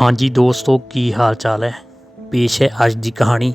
ਹਾਂਜੀ ਦੋਸਤੋ, ਕੀ ਹਾਲ ਚਾਲ ਹੈ? ਪੇਸ਼ ਹੈ ਅੱਜ ਦੀ ਕਹਾਣੀ।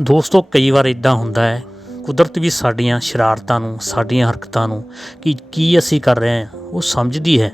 ਦੋਸਤੋ, ਕਈ ਵਾਰ ਇਦਾਂ ਹੁੰਦਾ ਹੈ, ਕੁਦਰਤ ਵੀ ਸਾਡੀਆਂ ਸ਼ਰਾਰਤਾਂ ਨੂੰ, ਸਾਡੀਆਂ ਹਰਕਤਾਂ ਨੂੰ ਕਿ ਕੀ ਅਸੀਂ ਕਰ ਰਹੇ ਹਾਂ, ਉਹ ਸਮਝਦੀ ਹੈ।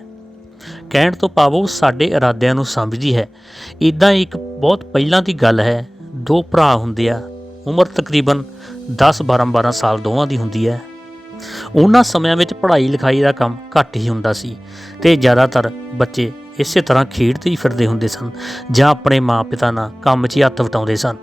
ਕਹਿਣ ਤੋਂ ਭਾਵ ਉਹ ਸਾਡੇ ਇਰਾਦਿਆਂ ਨੂੰ ਸਮਝਦੀ ਹੈ। ਇਦਾਂ ਇੱਕ ਬਹੁਤ ਪਹਿਲਾਂ ਦੀ ਗੱਲ ਹੈ, ਦੋ ਭਰਾ ਹੁੰਦੇ ਆ, ਉਮਰ ਤਕਰੀਬਨ 10 12 12 ਸਾਲ ਦੋਵਾਂ ਦੀ ਹੁੰਦੀ ਹੈ। ਉਹਨਾਂ ਸਮਿਆਂ ਵਿੱਚ ਪੜ੍ਹਾਈ ਲਿਖਾਈ ਦਾ ਕੰਮ ਘੱਟ ਹੀ ਹੁੰਦਾ ਸੀ ਤੇ ਜ਼ਿਆਦਾਤਰ ਬੱਚੇ ਇਸੇ ਤਰ੍ਹਾਂ ਖੇਡਦੇ ਹੀ ਫਿਰਦੇ ਹੁੰਦੇ ਸਨ ਜਾਂ ਆਪਣੇ ਮਾਪਿਆਂ ਨਾਲ ਕੰਮ 'ਚ ਹੀ ਹੱਥ ਵਟਾਉਂਦੇ ਸਨ।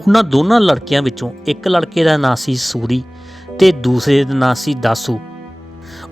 ਉਹਨਾਂ ਦੋਨਾਂ ਲੜਕਿਆਂ ਵਿੱਚੋਂ ਇੱਕ ਲੜਕੇ ਦਾ ਨਾਂ ਸੀ ਸੂਰੀ ਤੇ ਦੂਸਰੇ ਦਾ ਨਾਂ ਸੀ ਦਾਸੂ।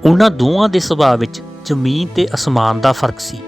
ਉਹਨਾਂ ਦੋਵਾਂ ਦੇ ਸੁਭਾਅ ਵਿੱਚ ਜ਼ਮੀਨ ਤੇ ਅਸਮਾਨ ਦਾ ਫ਼ਰਕ ਸੀ।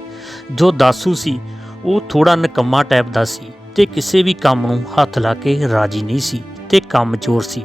ਜੋ ਦਾਸੂ ਸੀ, ਉਹ ਥੋੜਾ ਨਕੰਮਾ ਟਾਈਪ ਦਾ ਸੀ ਤੇ ਕਿਸੇ ਵੀ ਕੰਮ ਨੂੰ ਹੱਥ ਲਾ ਕੇ ਰਾਜੀ ਨਹੀਂ ਸੀ ਤੇ ਕੰਮ ਚੋਰ ਸੀ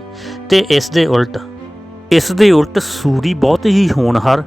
ਤੇ ਇਸ ਦੇ ਉਲਟ, ਇਸ ਦੇ ਉਲਟ ਸੂਰੀ ਬਹੁਤ ਹੀ ਹੋਣਹਾਰ,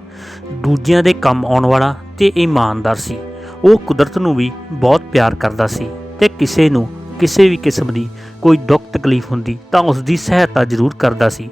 ਦੂਜਿਆਂ ਦੇ ਕੰਮ ਆਉਣ ਵਾਲਾ ਤੇ ਇਮਾਨਦਾਰ ਸੀ। ਉਹ ਕੁਦਰਤ ਨੂੰ ਵੀ ਬਹੁਤ ਪਿਆਰ ਕਰਦਾ ਸੀ ਤੇ ਕਿਸੇ ਨੂੰ ਕਿਸੇ ਵੀ ਕਿਸਮ ਦੀ ਕੋਈ ਦੁੱਖ ਤਕਲੀਫ ਹੁੰਦੀ ਤਾਂ ਉਸ ਦੀ ਸਹਾਇਤਾ ਜ਼ਰੂਰ ਕਰਦਾ ਸੀ।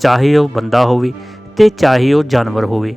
ਚਾਹੇ ਉਹ ਬੰਦਾ ਹੋਵੇ ਤੇ ਚਾਹੇ ਉਹ ਜਾਨਵਰ ਹੋਵੇ।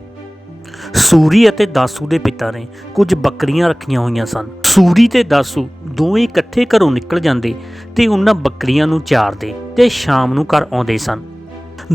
ਸੂਰੀ ਅਤੇ ਦਾਸੂ ਦੇ ਪਿਤਾ ਨੇ ਕੁਝ ਬੱਕਰੀਆਂ ਰੱਖੀਆਂ ਹੋਈਆਂ ਸਨ। ਸੂਰੀ ਤੇ ਦਾਸੂ ਦੋਵੇਂ ਇਕੱਠੇ ਘਰੋਂ ਨਿਕਲ ਜਾਂਦੇ ਤੇ ਉਹਨਾਂ ਬੱਕਰੀਆਂ ਨੂੰ ਚਾਰਦੇ ਤੇ ਸ਼ਾਮ ਨੂੰ ਘਰ ਆਉਂਦੇ ਸਨ।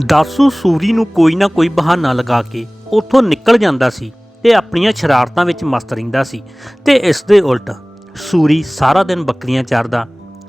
ਦਾਸੂ ਸੂਰੀ ਨੂੰ ਕੋਈ ਨਾ ਕੋਈ ਬਹਾਨਾ ਲਗਾ ਕੇ ਉੱਥੋਂ ਨਿਕਲ ਜਾਂਦਾ ਸੀ। ਤੇ ਆਪਣੀਆਂ ਸ਼ਰਾਰਤਾਂ ਵਿੱਚ ਮਸਤ ਰਹਿੰਦਾ ਸੀ ਤੇ ਇਸ ਦੇ ਉਲਟ ਸੂਰੀ ਸਾਰਾ ਦਿਨ ਬੱਕਰੀਆਂ ਚਾਰਦਾ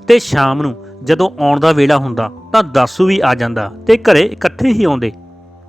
ਤੇ ਸ਼ਾਮ ਨੂੰ ਜਦੋਂ ਆਉਣ ਦਾ ਵੇਲਾ ਹੁੰਦਾ ਤਾਂ ਦਾਸੂ ਵੀ ਆ ਜਾਂਦਾ ਤੇ ਘਰੇ ਇਕੱਠੇ ਹੀ ਆਉਂਦੇ।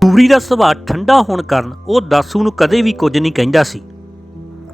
ਸੂਰੀ ਦਾ ਸੁਭਾਅ ਠੰਡਾ ਹੋਣ ਕਾਰਨ ਉਹ ਦਾਸੂ ਨੂੰ ਕਦੇ ਵੀ ਕੁਝ ਨਹੀਂ ਕਹਿੰਦਾ ਸੀ।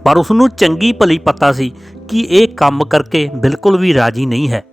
ਪਰ ਉਸ ਨੂੰ ਚੰਗੀ ਭਲੀ ਪਤਾ ਸੀ ਕਿ ਇਹ ਕੰਮ ਕਰਕੇ ਬਿਲਕੁਲ ਵੀ ਰਾਜੀ ਨਹੀਂ ਹੈ।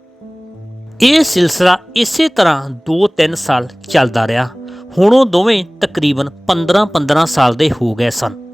ਇਹ ਸਿਲਸਿਲਾ ਇਸੇ ਤਰ੍ਹਾਂ 2-3 ਸਾਲ ਚੱਲਦਾ ਰਿਹਾ। ਹੁਣ ਉਹ ਦੋਵੇਂ ਤਕਰੀਬਨ 15-15 ਸਾਲ ਦੇ ਹੋ ਗਏ ਸਨ।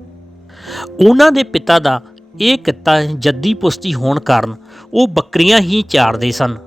ਉਹਨਾਂ ਦੇ ਪਿਤਾ ਦਾ ਇਹ ਕਿੱਤਾ ਜੱਦੀ ਪੁਸ਼ਤੀ ਹੋਣ ਕਾਰਨ ਉਹ ਬੱਕਰੀਆਂ ਹੀ ਚਾਰਦੇ ਸਨ।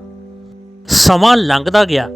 ਸਮਾਂ ਲੰਘਦਾ ਗਿਆ,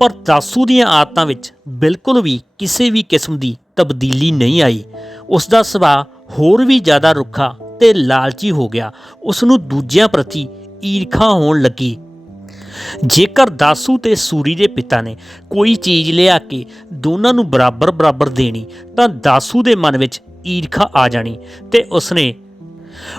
ਪਰ ਦਾਸੂ ਦੀਆਂ ਆਦਤਾਂ ਵਿੱਚ ਬਿਲਕੁਲ ਵੀ ਕਿਸੇ ਵੀ ਕਿਸਮ ਦੀ ਤਬਦੀਲੀ ਨਹੀਂ ਆਈ। ਉਸ ਦਾ ਸੁਭਾਅ ਹੋਰ ਵੀ ਜ਼ਿਆਦਾ ਰੁੱਖਾ ਤੇ ਲਾਲਚੀ ਹੋ ਗਿਆ। ਉਸ ਨੂੰ ਦੂਜਿਆਂ ਪ੍ਰਤੀ ਈਰਖਾ ਹੋਣ ਲੱਗੀ। ਜੇਕਰ ਦਾਸੂ ਤੇ ਸੂਰੀ ਦੇ ਪਿਤਾ ਨੇ ਕੋਈ ਚੀਜ਼ ਲਿਆ ਕੇ ਦੋਨਾਂ ਨੂੰ ਬਰਾਬਰ ਬਰਾਬਰ ਦੇਣੀ, ਤਾਂ ਦਾਸੂ ਦੇ ਮਨ ਵਿੱਚ ਈਰਖਾ ਆ ਜਾਣੀ ਤੇ ਉਸਨੇ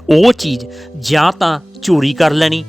ਉਹ ਚੀਜ਼ ਜਾਂ ਤਾਂ ਚੋਰੀ ਕਰ ਲੈਣੀ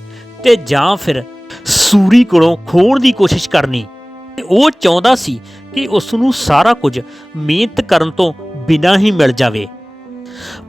ਤੇ ਜਾਂ ਫਿਰ ਸੂਰੀ ਕੋਲੋਂ ਖੋਣ ਦੀ ਕੋਸ਼ਿਸ਼ ਕਰਨੀ। ਤੇ ਉਹ ਚਾਹੁੰਦਾ ਸੀ ਕਿ ਉਸ ਨੂੰ ਸਾਰਾ ਕੁਝ ਮਿਹਨਤ ਕਰਨ ਤੋਂ ਬਿਨਾਂ ਹੀ ਮਿਲ ਜਾਵੇ।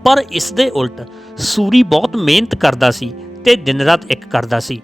ਪਰ ਇਸ ਦੇ ਉਲਟ ਸੂਰੀ ਬਹੁਤ ਮਿਹਨਤ ਕਰਦਾ ਸੀ ਤੇ ਦਿਨ ਰਾਤ ਇੱਕ ਕਰਦਾ ਸੀ।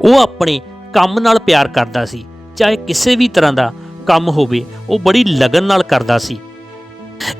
ਉਹ ਆਪਣੇ ਕੰਮ ਨਾਲ ਪਿਆਰ ਕਰਦਾ ਸੀ। ਚਾਹੇ ਕਿਸੇ ਵੀ ਤਰ੍ਹਾਂ ਦਾ ਕੰਮ ਹੋਵੇ, ਉਹ ਬੜੀ ਲਗਨ ਨਾਲ ਕਰਦਾ ਸੀ।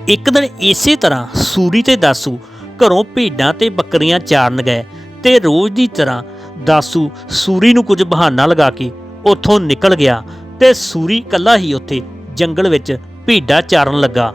ਇੱਕ ਦਿਨ ਇਸੇ ਤਰ੍ਹਾਂ ਸੂਰੀ ਤੇ ਦਾਸੂ ਘਰੋਂ ਭੇਡਾਂ ਤੇ ਬੱਕਰੀਆਂ ਚਾਰਨ ਗਏ ਤੇ ਰੋਜ਼ ਦੀ ਤਰ੍ਹਾਂ ਦਾਸੂ ਸੂਰੀ ਨੂੰ ਕੁਝ ਬਹਾਨਾ ਲਗਾ ਕੇ ਉੱਥੋਂ ਨਿਕਲ ਗਿਆ ਤੇ ਸੂਰੀ ਇਕੱਲਾ ਹੀ ਉੱਥੇ ਜੰਗਲ ਵਿੱਚ ਭੇਡਾਂ ਚਾਰਨ ਲੱਗਾ।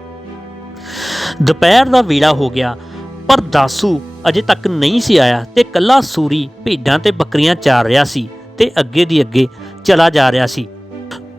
ਦੁਪਹਿਰ ਦਾ ਵੇਲਾ ਹੋ ਗਿਆ, ਪਰ ਦਾਸੂ ਅਜੇ ਤੱਕ ਨਹੀਂ ਸੀ ਆਇਆ ਤੇ ਕੱਲਾ ਸੂਰੀ ਭੇਡਾਂ ਤੇ ਬੱਕਰੀਆਂ ਚਾਰ ਰਿਹਾ ਸੀ ਤੇ ਅੱਗੇ ਦੀ ਅੱਗੇ ਚਲਾ ਜਾ ਰਿਹਾ ਸੀ।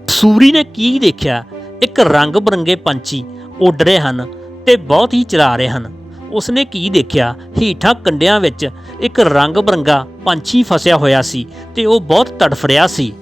ਸੂਰੀ ਨੇ ਕੀ ਦੇਖਿਆ? ਇੱਕ ਰੰਗ ਬਰੰਗੇ ਪੰਛੀ ਉੱਡ ਰਹੇ ਹਨ ਤੇ ਬਹੁਤ ਹੀ ਚਲਾ ਰਹੇ ਹਨ। ਉਸਨੇ ਕੀ ਦੇਖਿਆ? ਹੀਠਾਂ ਕੰਡਿਆਂ ਵਿੱਚ ਇੱਕ ਰੰਗ ਬਰੰਗਾ ਪੰਛੀ ਫਸਿਆ ਹੋਇਆ ਸੀ ਤੇ ਉਹ ਬਹੁਤ ਤੜਫ ਰਿਹਾ ਸੀ।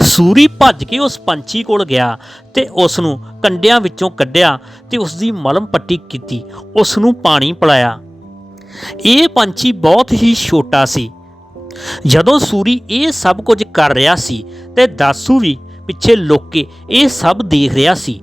ਸੂਰੀ ਭੱਜ ਕੇ ਉਸ ਪੰਛੀ ਕੋਲ ਗਿਆ ਤੇ ਉਸ ਨੂੰ ਕੰਡਿਆਂ ਵਿੱਚੋਂ ਕੱਢਿਆ ਤੇ ਉਸ ਦੀ ਮਲਮ ਪੱਟੀ ਕੀਤੀ। ਉਸ ਨੂੰ ਪਾਣੀ ਪਿਲਾਇਆ। ਇਹ ਪੰਛੀ ਬਹੁਤ ਹੀ ਛੋਟਾ ਸੀ। ਜਦੋਂ ਸੂਰੀ ਇਹ ਸਭ ਕੁਝ ਕਰ ਰਿਹਾ ਸੀ ਤੇ ਦਾਸੂ ਵੀ ਪਿੱਛੇ ਲੁੱਕ ਕੇ ਇਹ ਸਭ ਦੇਖ ਰਿਹਾ ਸੀ।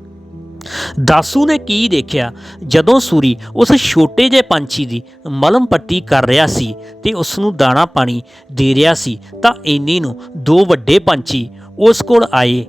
ਦਾਸੂ ਨੇ ਕੀ ਦੇਖਿਆ? ਜਦੋਂ ਸੂਰੀ ਉਸ ਛੋਟੇ ਜਿਹੇ ਪੰਛੀ ਦੀ ਮਲਮ ਪੱਟੀ ਕਰ ਰਿਹਾ ਸੀ ਤੇ ਉਸ ਨੂੰ ਦਾਣਾ ਪਾਣੀ ਦੇ ਰਿਹਾ ਸੀ, ਤਾਂ ਇੰਨੇ ਨੂੰ ਦੋ ਵੱਡੇ ਪੰਛੀ ਉਸ ਕੋਲ ਆਏ।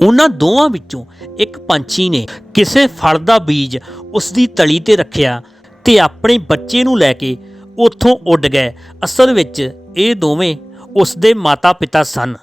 ਉਹਨਾਂ ਦੋਵਾਂ ਵਿੱਚੋਂ ਇੱਕ ਪੰਛੀ ਨੇ ਕਿਸੇ ਫਲ ਦਾ ਬੀਜ ਉਸ ਦੀ ਤਲੀ ਤੇ ਰੱਖਿਆ ਤੇ ਆਪਣੇ ਬੱਚੇ ਨੂੰ ਲੈ ਕੇ ਉੱਥੋਂ ਉੱਡ ਗਏ। ਅਸਲ ਵਿੱਚ ਇਹ ਦੋਵੇਂ ਉਸ ਦੇ ਮਾਤਾ-ਪਿਤਾ ਸਨ।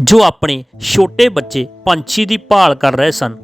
ਜੋ ਆਪਣੇ ਛੋਟੇ ਬੱਚੇ ਪੰਛੀ ਦੀ ਭਾਲ ਕਰ ਰਹੇ ਸਨ।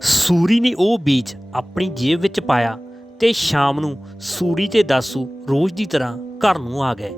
ਸੂਰੀ ਨੇ ਉਹ ਬੀਜ ਆਪਣੀ ਜੇਬ ਵਿੱਚ ਪਾਇਆ ਤੇ ਸ਼ਾਮ ਨੂੰ ਸੂਰੀ ਤੇ ਦਾਸੂ ਰੋਜ਼ ਦੀ ਤਰ੍ਹਾਂ ਘਰ ਨੂੰ ਆ ਗਏ।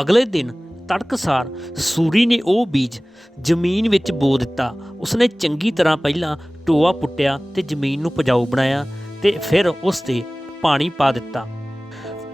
ਅਗਲੇ ਦਿਨ ਤੜਕਸਾਰ ਸੂਰੀ ਨੇ ਉਹ ਬੀਜ ਜ਼ਮੀਨ ਵਿੱਚ ਬੋ ਦਿੱਤਾ। ਉਸਨੇ ਚੰਗੀ ਤਰ੍ਹਾਂ ਪਹਿਲਾਂ ਟੋਆ ਪੁੱਟਿਆ ਤੇ ਜ਼ਮੀਨ ਨੂੰ ਪਜਾਊ ਬਣਾਇਆ ਤੇ ਫਿਰ ਉਸ ਤੇ ਪਾਣੀ ਪਾ ਦਿੱਤਾ।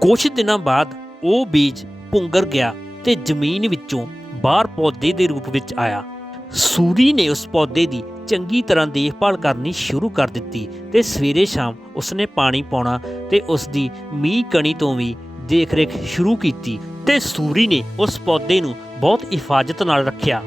ਕੁਝ ਦਿਨਾਂ ਬਾਅਦ ਉਹ ਬੀਜ ਪੁੰਗਰ ਗਿਆ ਤੇ ਜ਼ਮੀਨ ਵਿੱਚੋਂ ਬਾਹਰ ਪੌਦੇ ਦੇ ਰੂਪ ਵਿੱਚ ਆਇਆ। ਸੂਰੀ ਨੇ ਉਸ ਪੌਦੇ ਦੀ ਚੰਗੀ ਤਰ੍ਹਾਂ ਦੇਖਭਾਲ ਕਰਨੀ ਸ਼ੁਰੂ ਕਰ ਦਿੱਤੀ ਤੇ ਸਵੇਰੇ ਸ਼ਾਮ ਉਸਨੇ ਪਾਣੀ ਪਾਉਣਾ ਤੇ ਉਸ ਦੀ ਮੀਂਹ ਕਣੀ ਤੋਂ ਵੀ ਦੇਖ-ਰੇਖ ਸ਼ੁਰੂ ਕੀਤੀ ਤੇ ਸੂਰੀ ਨੇ ਉਸ ਪੌਦੇ ਨੂੰ ਬਹੁਤ ਹਿਫਾਜ਼ਤ ਨਾਲ ਰੱਖਿਆ।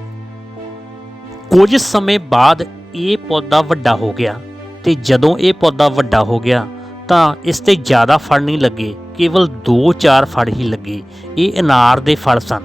ਕੁਝ ਸਮੇਂ ਬਾਅਦ ਇਹ ਪੌਦਾ ਵੱਡਾ ਹੋ ਗਿਆ ਤੇ ਜਦੋਂ ਇਹ ਪੌਦਾ ਵੱਡਾ ਹੋ ਗਿਆ ਤਾਂ ਇਸ ਤੇ ਜ਼ਿਆਦਾ ਫਲ ਨਹੀਂ ਲੱਗੇ, ਕੇਵਲ 2-4 ਫਲ ਹੀ ਲੱਗੇ। ਇਹ ਅਨਾਰ ਦੇ ਫਲ ਸਨ।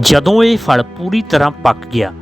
ਜਦੋਂ ਇਹ ਫਲ ਪੂਰੀ ਤਰ੍ਹਾਂ ਪੱਕ ਗਿਆ,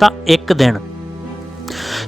ਤਾਂ ਇੱਕ ਦਿਨ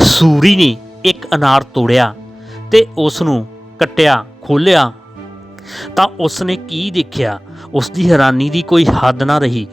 ਸੂਰੀ ਨੇ ਇੱਕ ਅਨਾਰ ਤੋੜਿਆ ਤੇ ਉਸ ਨੂੰ ਕੱਟਿਆ, ਖੋਲ੍ਹਿਆ। ਤਾਂ ਉਸ ਨੇ ਕੀ ਦੇਖਿਆ? ਉਸ ਦੀ ਹੈਰਾਨੀ ਦੀ ਕੋਈ ਹੱਦ ਨਾ ਰਹੀ।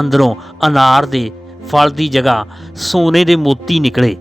ਅੰਦਰੋਂ ਅਨਾਰ ਦੇ ਫਲ ਦੀ ਜਗ੍ਹਾ ਸੋਨੇ ਦੇ ਮੋਤੀ ਨਿਕਲੇ।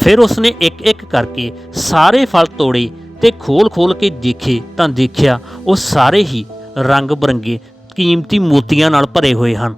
ਫਿਰ ਉਸਨੇ ਇੱਕ ਇੱਕ ਕਰਕੇ ਸਾਰੇ ਫਲ ਤੋੜੇ ਤੇ ਖੋਲ-ਖੋਲ ਕੇ ਦੇਖੇ ਤਾਂ ਦੇਖਿਆ ਉਹ ਸਾਰੇ ਹੀ ਰੰਗ ਬਰੰਗੇ, ਕੀਮਤੀ ਮੋਤੀਆਂ ਨਾਲ ਭਰੇ ਹੋਏ ਹਨ।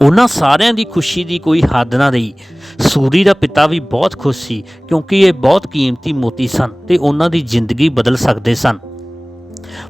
ਉਹਨਾਂ ਸਾਰਿਆਂ ਦੀ ਖੁਸ਼ੀ ਦੀ ਕੋਈ ਹੱਦ ਨਾ ਰਹੀ। ਸੂਰੀ ਦਾ ਪਿਤਾ ਵੀ ਬਹੁਤ ਖੁਸ਼ ਸੀ ਕਿਉਂਕਿ ਇਹ ਬਹੁਤ ਕੀਮਤੀ ਮੋਤੀ ਸਨ ਤੇ ਉਹਨਾਂ ਦੀ ਜ਼ਿੰਦਗੀ ਬਦਲ ਸਕਦੇ ਸਨ।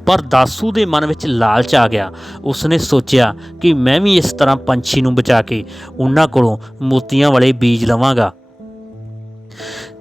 ਪਰ ਦਾਸੂ ਦੇ ਮਨ ਵਿੱਚ ਲਾਲਚ ਆ ਗਿਆ। ਉਸਨੇ ਸੋਚਿਆ ਕਿ ਮੈਂ ਵੀ ਇਸ ਤਰ੍ਹਾਂ ਪੰਛੀ ਨੂੰ ਬਚਾ ਕੇ ਉਹਨਾਂ ਕੋਲੋਂ ਮੋਤੀਆਂ ਵਾਲੇ ਬੀਜ ਲਵਾਂਗਾ।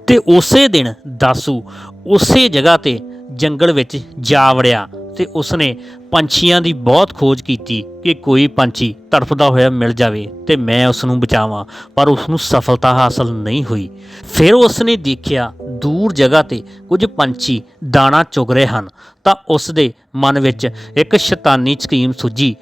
ਤੇ ਉਸੇ ਦਿਨ ਦਾਸੂ ਉਸੇ ਜਗ੍ਹਾ ਤੇ ਜੰਗਲ ਵਿੱਚ ਜਾ ਵੜਿਆ ਤੇ ਉਸਨੇ ਪੰਛੀਆਂ ਦੀ ਬਹੁਤ ਖੋਜ ਕੀਤੀ ਕਿ ਕੋਈ ਪੰਛੀ ਤੜਫਦਾ ਹੋਇਆ ਮਿਲ ਜਾਵੇ ਤੇ ਮੈਂ ਉਸ ਨੂੰ ਬਚਾਵਾਂ, ਪਰ ਉਸ ਨੂੰ ਸਫਲਤਾ ਹਾਸਲ ਨਹੀਂ ਹੋਈ। ਫਿਰ ਉਸਨੇ ਦੇਖਿਆ ਦੂਰ ਜਗ੍ਹਾ ਤੇ ਕੁਝ ਪੰਛੀ ਦਾਣਾ ਚੁਗ ਰਹੇ ਹਨ, ਤਾਂ ਉਸ ਦੇ ਮਨ ਵਿੱਚ ਇੱਕ ਸ਼ੈਤਾਨੀ ਸਕੀਮ ਸੁੱਜੀ।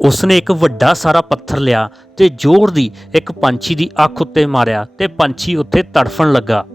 ਉਸਨੇ ਇੱਕ ਵੱਡਾ ਸਾਰਾ ਪੱਥਰ ਲਿਆ ਤੇ ਜ਼ੋਰ ਦੀ ਇੱਕ ਪੰਛੀ ਦੀ ਅੱਖ ਉੱਤੇ ਮਾਰਿਆ ਤੇ ਪੰਛੀ ਉੱਤੇ ਤੜਫਣ ਲੱਗਾ।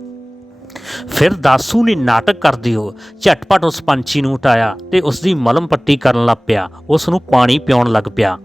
ਫਿਰ ਦਾਸੂ ਨੇ ਨਾਟਕ ਕਰਦੇ ਹੋ ਝਟਪਟ ਉਸ ਪੰਛੀ ਨੂੰ ਉਠਾਇਆ ਤੇ ਉਸ ਦੀ ਮਲਮ ਪੱਟੀ ਕਰਨ ਲੱਗ ਪਿਆ। ਉਸ ਨੂੰ ਪਾਣੀ ਪਿਉਣ ਲੱਗ ਪਿਆ।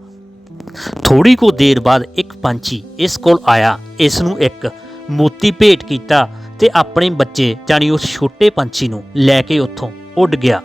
ਥੋੜੀ ਕੋ ਦੇਰ ਬਾਅਦ ਇੱਕ ਪੰਛੀ ਇਸ ਕੋਲ ਆਇਆ। ਇਸ ਨੂੰ ਇੱਕ ਮੋਤੀ ਭੇਟ ਕੀਤਾ ਤੇ ਆਪਣੇ ਬੱਚੇ ਜਾਨੀ ਉਸ ਛੋਟੇ ਪੰਛੀ ਨੂੰ ਲੈ ਕੇ ਉੱਥੋਂ ਉੱਡ ਗਿਆ।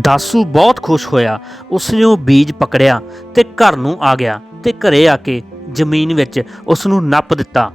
ਦਾਸੂ ਬਹੁਤ ਖੁਸ਼ ਹੋਇਆ। ਉਸਨੇ ਉਹ ਬੀਜ ਪਕੜਿਆ ਤੇ ਘਰ ਨੂੰ ਆ ਗਿਆ ਤੇ ਘਰੇ ਆ ਕੇ ਜ਼ਮੀਨ ਵਿੱਚ ਉਸ ਨੂੰ ਨੱਪ ਦਿੱਤਾ।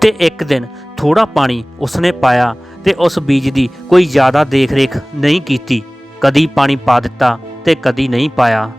ਤੇ ਇੱਕ ਦਿਨ ਥੋੜਾ ਪਾਣੀ ਉਸਨੇ ਪਾਇਆ ਤੇ ਉਸ ਬੀਜ ਦੀ ਕੋਈ ਜ਼ਿਆਦਾ ਦੇਖ-ਰੇਖ ਨਹੀਂ ਕੀਤੀ। ਕਦੀ ਪਾਣੀ ਪਾ ਦਿੱਤਾ ਤੇ ਕਦੀ ਨਹੀਂ ਪਾਇਆ।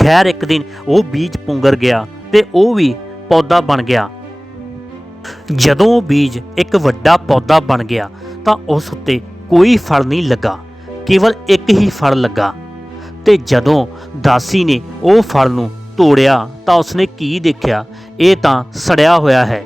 ਖੈਰ ਇੱਕ ਦਿਨ ਉਹ ਬੀਜ ਪੁੰਗਰ ਗਿਆ ਤੇ ਉਹ ਵੀ ਪੌਦਾ ਬਣ ਗਿਆ। ਜਦੋਂ ਉਹ ਬੀਜ ਇੱਕ ਵੱਡਾ ਪੌਦਾ ਬਣ ਗਿਆ ਤਾਂ ਉਸ ਉੱਤੇ ਕੋਈ ਫਲ ਨਹੀਂ ਲੱਗਾ, ਕੇਵਲ ਇੱਕ ਹੀ ਫਲ ਲੱਗਾ। ਤੇ ਜਦੋਂ ਦਾਸੀ ਨੇ ਉਹ ਫਲ ਨੂੰ ਤੋੜਿਆ ਤਾਂ ਉਸਨੇ ਕੀ ਦੇਖਿਆ? ਇਹ ਤਾਂ ਸੜਿਆ ਹੋਇਆ ਹੈ।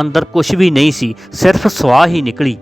ਅੰਦਰ ਕੁਝ ਵੀ ਨਹੀਂ ਸੀ, ਸਿਰਫ ਸਵਾਹ ਹੀ ਨਿਕਲੀ।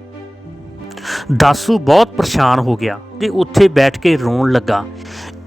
ਦਾਸੂ ਬਹੁਤ ਪਰੇਸ਼ਾਨ ਹੋ ਗਿਆ ਤੇ ਉੱਥੇ ਬੈਠ ਕੇ ਰੋਣ ਲੱਗਾ।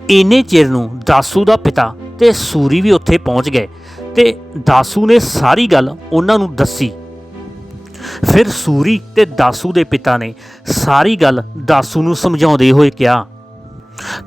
ਇੰਨੇ ਚਿਰ ਨੂੰ ਦਾਸੂ ਦਾ ਪਿਤਾ ਤੇ ਸੂਰੀ ਵੀ ਉੱਥੇ ਪਹੁੰਚ ਗਏ ਤੇ ਦਾਸੂ ਨੇ ਸਾਰੀ ਗੱਲ ਉਹਨਾਂ ਨੂੰ ਦੱਸੀ। ਫਿਰ ਸੂਰੀ ਤੇ ਦਾਸੂ ਦੇ ਪਿਤਾ ਨੇ ਸਾਰੀ ਗੱਲ ਦਾਸੂ ਨੂੰ ਸਮਝਾਉਂਦੇ ਹੋਏ ਕਿਹਾ,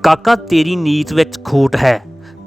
ਕਾਕਾ, ਤੇਰੀ ਨੀਤ ਵਿੱਚ ਖੋਟ ਹੈ।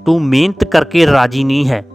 ਤੂੰ ਮਿਹਨਤ ਕਰਕੇ ਰਾਜੀ ਨਹੀਂ ਹੈ।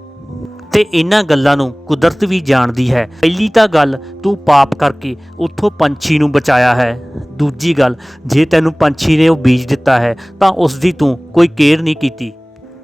ਤੇ ਇਹਨਾਂ ਗੱਲਾਂ ਨੂੰ ਕੁਦਰਤ ਵੀ ਜਾਣਦੀ ਹੈ। ਪਹਿਲੀ ਤਾਂ ਗੱਲ, ਤੂੰ ਪਾਪ ਕਰਕੇ ਉੱਥੋਂ ਪੰਛੀ ਨੂੰ ਬਚਾਇਆ ਹੈ। ਦੂਜੀ ਗੱਲ, ਜੇ ਤੈਨੂੰ ਪੰਛੀ ਨੇ ਉਹ ਬੀਜ ਦਿੱਤਾ ਹੈ, ਤਾਂ ਉਸ ਦੀ ਤੂੰ ਕੋਈ ਕੇਅਰ ਨਹੀਂ ਕੀਤੀ।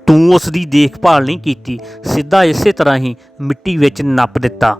ਤੂੰ ਉਸ ਦੀ ਦੇਖਭਾਲ ਨਹੀਂ ਕੀਤੀ, ਸਿੱਧਾ ਇਸੇ ਤਰ੍ਹਾਂ ਹੀ ਮਿੱਟੀ ਵਿੱਚ ਨੱਪ ਦਿੱਤਾ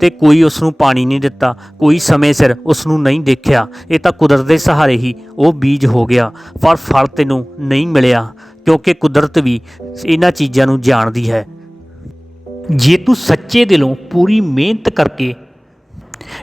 ਤੇ ਕੋਈ ਉਸ ਨੂੰ ਪਾਣੀ ਨਹੀਂ ਦਿੱਤਾ, ਕੋਈ ਸਮੇਂ ਸਿਰ ਉਸ ਨੂੰ ਨਹੀਂ ਦੇਖਿਆ। ਇਹ ਤਾਂ ਕੁਦਰਤ ਦੇ ਸਹਾਰੇ ਹੀ ਉਹ ਬੀਜ ਹੋ ਗਿਆ, ਪਰ ਫਲ ਤੈਨੂੰ ਨਹੀਂ ਮਿਲਿਆ, ਕਿਉਂਕਿ ਕੁਦਰਤ ਵੀ ਇਹਨਾਂ ਚੀਜ਼ਾਂ ਨੂੰ ਜਾਣਦੀ ਹੈ। ਜੇ ਤੂੰ ਸੱਚੇ ਦਿਲੋਂ ਪੂਰੀ ਮਿਹਨਤ ਕਰਕੇ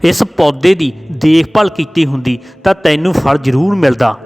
ਇਸ ਪੌਦੇ ਦੀ ਦੇਖਭਾਲ ਕੀਤੀ ਹੁੰਦੀ, ਤਾਂ ਤੈਨੂੰ ਫਲ ਜ਼ਰੂਰ ਮਿਲਦਾ।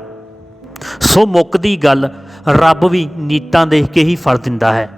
ਸੋ ਮੁੱਕਦੀ ਗੱਲ ਰੱਬ ਵੀ ਨੀਤਾਂ ਦੇਖ ਕੇ ਹੀ ਫਲ ਦਿੰਦਾ ਹੈ।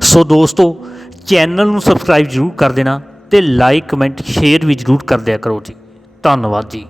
ਸੋ ਦੋਸਤੋ, ਚੈਨਲ ਨੂੰ ਸਬਸਕ੍ਰਾਈਬ ਜ਼ਰੂਰ ਕਰ ਦੇਣਾ ਤੇ ਲਾਈਕ, ਕਮੈਂਟ, ਸ਼ੇਅਰ ਵੀ ਜ਼ਰੂਰ ਕਰ ਦਿਆ ਕਰੋ ਜੀ। ਧੰਨਵਾਦ ਜੀ।